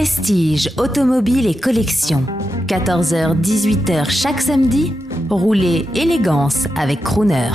Prestige, automobile et collection. 14h-18h chaque samedi, roulez élégance avec Crooner.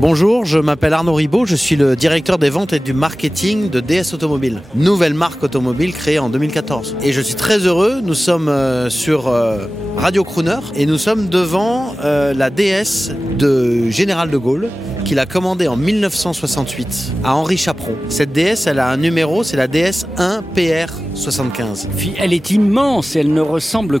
Bonjour, je m'appelle Arnaud Ribaud, je suis le directeur des ventes et du marketing de DS Automobile, nouvelle marque automobile créée en 2014. Et je suis très heureux, nous sommes euh, sur euh, Radio Crooner et nous sommes devant euh, la DS de Général de Gaulle qu'il a commandée en 1968 à Henri Chaperon. Cette DS, elle a un numéro, c'est la DS 1 PR 75. Elle est immense, elle ne ressemble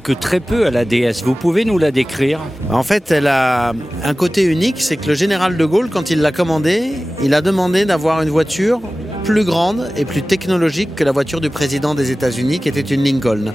que très peu à la DS. Vous pouvez nous la décrire? En fait, elle a un côté unique, c'est que le général de Gaulle, quand il l'a commandée, il a demandé d'avoir une voiture plus grande et plus technologique que la voiture du président des États-Unis, qui était une Lincoln.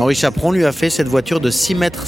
Henri Chaperon lui a fait cette voiture de 6,53 mètres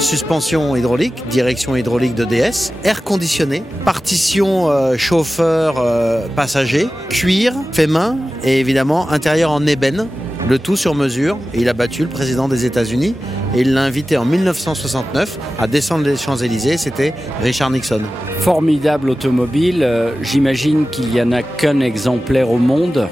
suspension hydraulique, direction hydraulique de DS, air conditionné, partition euh, chauffeur euh, passager, cuir fait main et évidemment intérieur en ébène. Le tout sur mesure. Et il a battu le président des États-Unis et il l'a invité en 1969 à descendre les Champs-Élysées. C'était Richard Nixon. Formidable automobile. Euh, j'imagine qu'il n'y en a qu'un exemplaire au monde.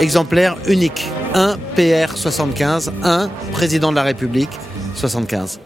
Exemplaire unique. Un PR 75, un président de la République 75.